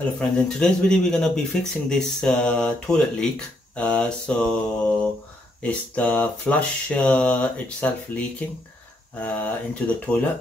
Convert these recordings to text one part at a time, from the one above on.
Hello friends, in today's video we're going to be fixing this uh, toilet leak. Uh, so it's the flush uh, itself leaking uh, into the toilet.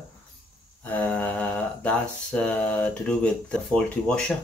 Uh, that's uh, to do with the faulty washer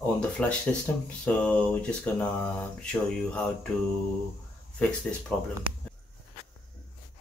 on the flush system. So we're just gonna show you how to fix this problem.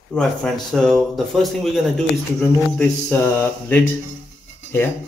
Right friends, so the first thing we're gonna do is to remove this lid here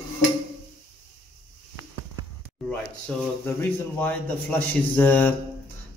So the reason why the flush is uh,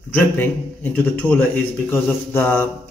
dripping into the toilet is because of the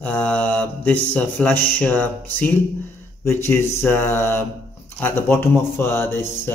uh, this uh, flush uh, seal which is uh, at the bottom of uh, this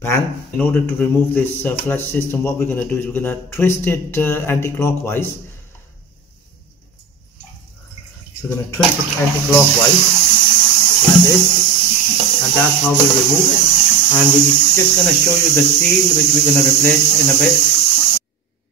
pan. In order to remove this flush system what we're going to do is we're going to twist it anti-clockwise. So we're going to twist it anti-clockwise like this and that's how we remove it and we're just to show you the seal which we're to replace in a bit.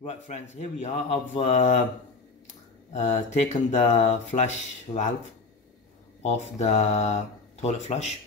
Right friends, here we are. I've uh, uh, taken the flush valve of the toilet flush.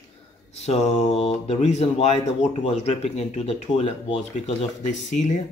So the reason why the water was dripping into the toilet was because of this seal here.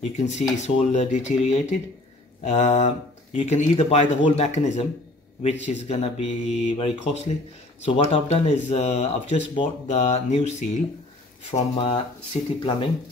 You can see it's all uh, deteriorated. Uh, you can either buy the whole mechanism which is gonna be very costly. So what I've done is uh, I've just bought the new seal from uh, City Plumbing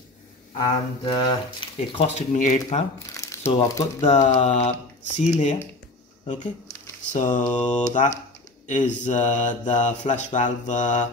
and uh, it costed me eight pound. So I've got the seal here okay? So that is uh, the flush valve uh,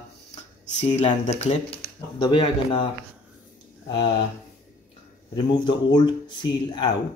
seal and the clip. The way I'm gonna uh, remove the old seal out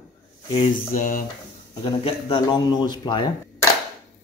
is I'm gonna get the long nose plier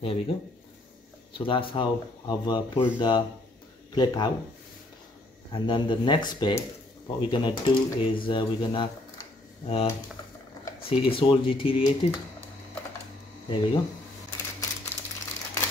there we go. So that's how I've uh, pulled the clip out. And then the next bit what we're gonna do is uh, we're gonna uh, see it's all deteriorated. There we go.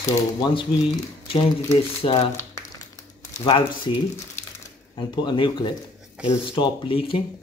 So once we change this uh, valve seal and put a new clip it'll stop leaking.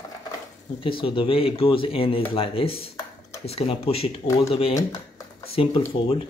Okay so the way it goes in is like this. It's gonna push it all the way in. Simple forward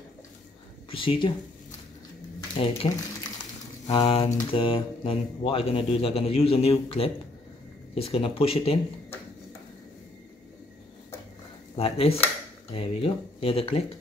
procedure. Okay. And uh, then what I'm gonna do is I'm gonna use a new clip. Just gonna push it in. Like this. There we go. Hear the click.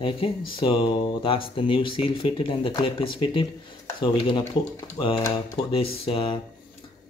Okay. So that's the new seal fitted and the clip is fitted. So we're gonna put uh, put this uh,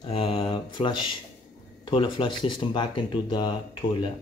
uh, flush toilet flush system back into the toilet.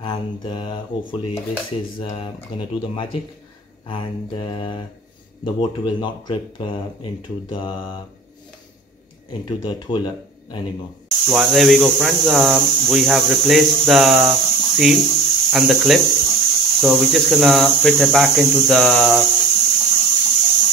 And uh, hopefully this is uh, gonna do the magic and uh, the water will not drip uh, into the into the toilet anymore. Right there we go friends. Um, we have replaced the seal and the clip. So we're just gonna fit it back into the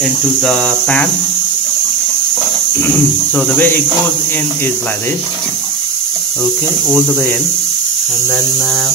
into the pan. So the way it goes in is like this. Okay all the way in. And then uh,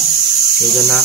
we're gonna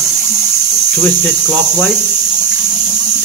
twist it clockwise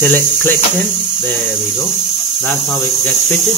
till it clicks in. There we go. That's how it gets fitted.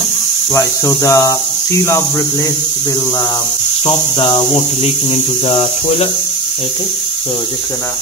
Right so the seal I've replaced will uh, stop the water leaking into the toilet. Okay so just gonna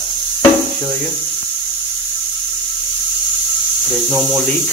show you. There's no more leak.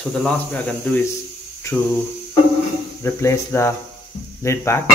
So the last thing I can do is to replace the lid back.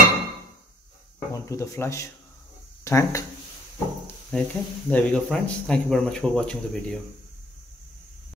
Onto the flush tank. Okay there we go friends. Thank you very much for watching the video